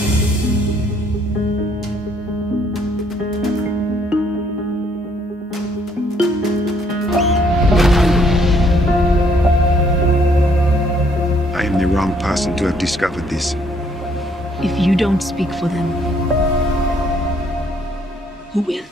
I am the wrong person to have discovered this. If you don't speak for them, who will?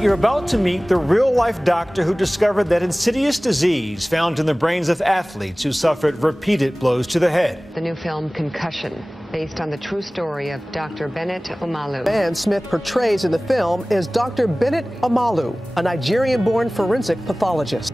You're about to meet the real life doctor who discovered that insidious disease found in the brains of athletes who suffered repeated blows to the head. The new film Concussion, based on the true story of Dr. Bennet Omalu. Man Smith portrays in the film is Dr. Bennet Omalu, a Nigerian born forensic pathologist.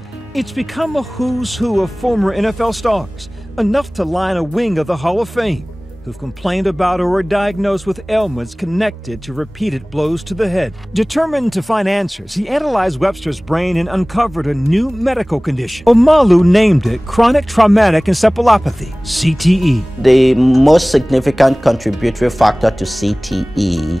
It's become a who's who of former NFL stars, enough to line a wing of the Hall of Fame, who've complained about or were diagnosed with ailments connected to repeated blows to the head. Determined to find answers, he analyzed Webster's brain and uncovered a new medical condition. Omalu named it chronic traumatic encephalopathy, CTE. The most significant contributory factor to CTE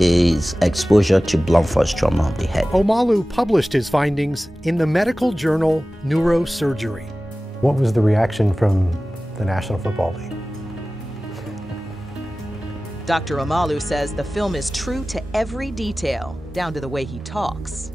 is exposure to blunt force trauma of the head. Omalu published his findings in the medical journal Neurosurgery. What was the reaction from the National Football League? Dr. Omalu says the film is true to every detail, down to the way he talks.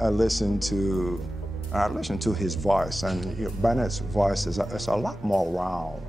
I listened to I listened to his voice, and you know, Bennet's voice is a, is a lot more round.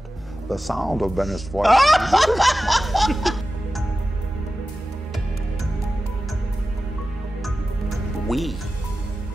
The sound of Bennet's voice. we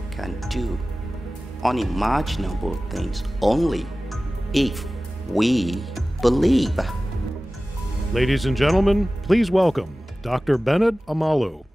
can do unimaginable things only if we believe. Ladies and gentlemen, please welcome Dr. Bennet Omalu.